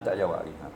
Tak jawab lagi. Ha.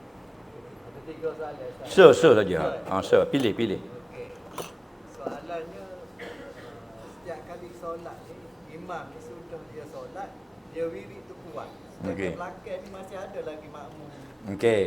Ada tiga soalan. Sir, sir saja. Ha, sir. Pilih, pilih. Okey. Soalannya uh, setiap kali solat ni imam ni sudah dia solat dia wirid tu kuat. Setiap Okey. belakang ni masih ada lagi makmum. Okey.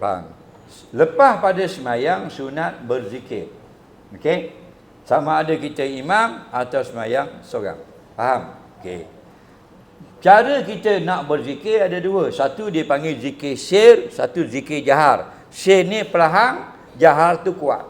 Faham. Lepas pada semayang sunat berzikir. Okey. Sama ada kita imam atau semayang seorang. Faham? Okey. Cara kita nak berzikir ada dua. Satu dia panggil zikir sir, satu zikir jahar. Sir ni perlahan, jahar tu kuat.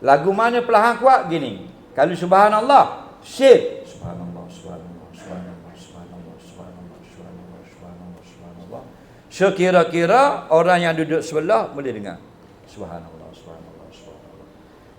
Lagu mana perlahan kuat? Gini. Kalau subhanallah, sir. Subhanallah, subhanallah, subhanallah, subhanallah, subhanallah, subhanallah, subhanallah, subhanallah. Sekira-kira orang yang duduk sebelah boleh dengar. Subhanallah, subhanallah, subhanallah.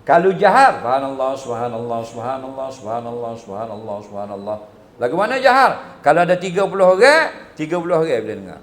Kalau jahar, subhanallah, subhanallah, subhanallah, subhanallah, subhanallah, subhanallah. Lagu mana jahar? Kalau ada 30 orang, 30 orang boleh dengar.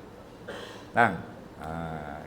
Nah. Ha,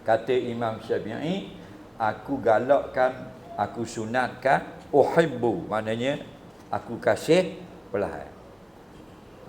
kata Imam Syafi'i, aku galakkan, aku sunatkan, uhibbu, maknanya aku kasih perlahan.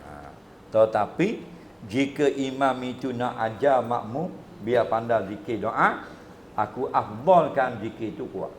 Ha, tetapi jika imam itu nak ajar makmum biar pandai zikir doa, aku afdalkan zikir itu kuat.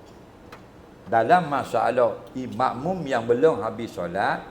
Dalam masalah i- makmum yang belum habis solat,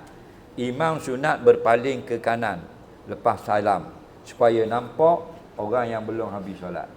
imam sunat berpaling ke kanan lepas salam supaya nampak orang yang belum habis solat.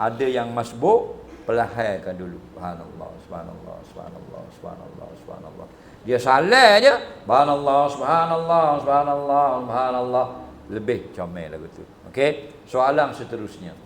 Ada yang masbuk, perlahankan dulu. Subhanallah, subhanallah, subhanallah, subhanallah, subhanallah. Dia salah je. Subhanallah, subhanallah, subhanallah, subhanallah. Lebih comel lagu tu. Okey? Soalan seterusnya.